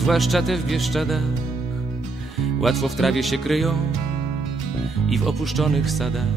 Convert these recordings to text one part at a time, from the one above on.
zwłaszcza te w Bieszczadach. Łatwo w trawie się kryją i w opuszczonych sadach.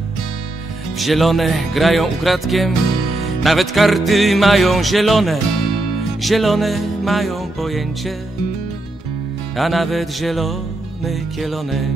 W zielone grają ukradkiem, nawet karty mają zielone. Zielone mają pojęcie, a nawet zielony kielonek.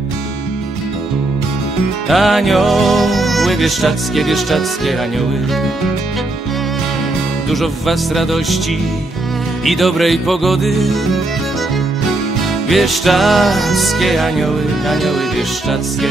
Anioły bieszczackie, bieszczackie anioły Dużo w was radości i dobrej pogody Bieszczackie anioły, anioły bieszczackie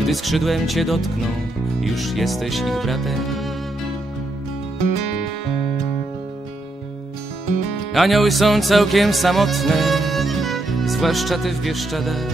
Gdy skrzydłem cię dotkną, już jesteś ich bratem. Anioły są całkiem samotne, zwłaszcza te w Bieszczadach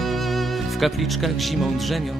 w kapliczkach zimą drzemią.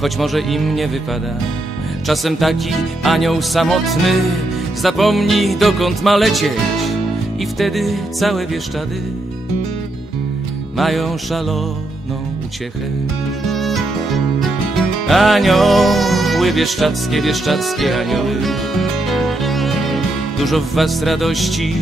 Choć może im nie wypada Czasem taki anioł samotny Zapomni dokąd ma lecieć wtedy całe Bieszczady Mają szaloną uciechę. Anioły bieszczackie, bieszczackie anioły Dużo w was radości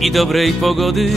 i dobrej pogody.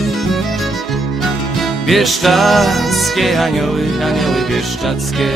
Bieszczackie anioły, anioły bieszczackie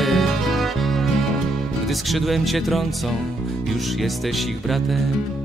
Gdy skrzydłem cię trącą, już jesteś ich bratem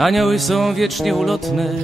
Anioły są wiecznie ulotne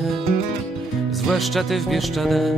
Zwłaszcza te w Bieszczadach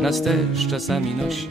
Nas też czasami nosi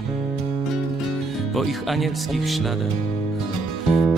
Po ich anielskich śladach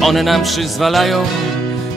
One nam przyzwalają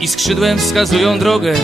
I skrzydłem wskazują drogę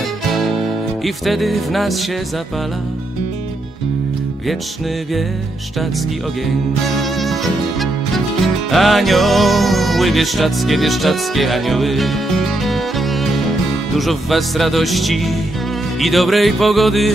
i wtedy w nas się zapala wieczny bieszczacki ogień. Anioły bieszczackie, bieszczackie anioły, dużo w was radości i dobrej pogody.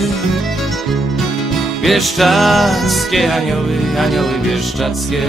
Bieszczackie anioły, anioły bieszczackie,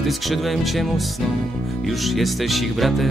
gdy skrzydłem cię musną, już jesteś ich bratem.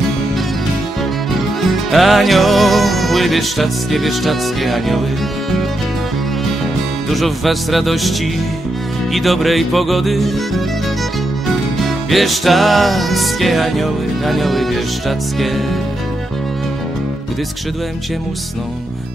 Anioły bieszczackie, bieszczackie anioły Dużo w was radości i dobrej pogody Bieszczackie anioły, anioły bieszczackie Gdy skrzydłem cię musną,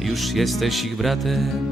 już jesteś ich bratem